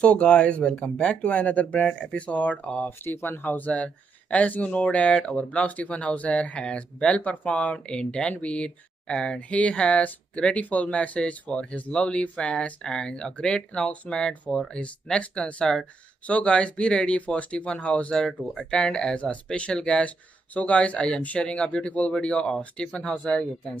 So guys, welcome back to another brand episode of Stjepan Hauser. As you know that our blog Stjepan Hauser has well performed in Danville and he has grateful message for his lovely fans and a great announcement for his next concert. So guys, be ready for Stjepan Hauser to attend as a special guest. So guys, I am sharing a beautiful video of Stjepan Hauser. You can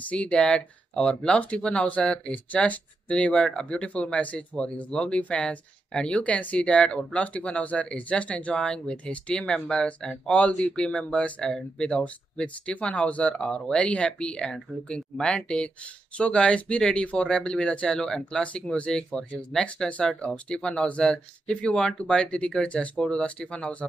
see that our beloved Stjepan Hauser is just delivered a beautiful message for his lovely fans and you can see that our beloved Stjepan Hauser is just enjoying with his team members and all the team members and without with Stjepan Hauser are very happy and looking romantic. So guys be ready for Rebel with a cello and classic music for his next concert of Stjepan Hauser. If you want to buy the tickets just go to the Stjepan Hauser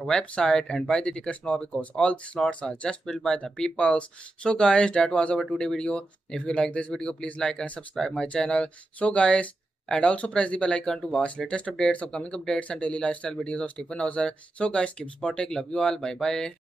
website and buy the tickets now because all the slots are just filled by the peoples. So guys that was our today video. If you like this video please like and subscribe my channel. So guys and also press the bell icon to watch latest updates upcoming updates and daily lifestyle videos of stjepan hauser. So guys keep spotting. Love you all. Bye bye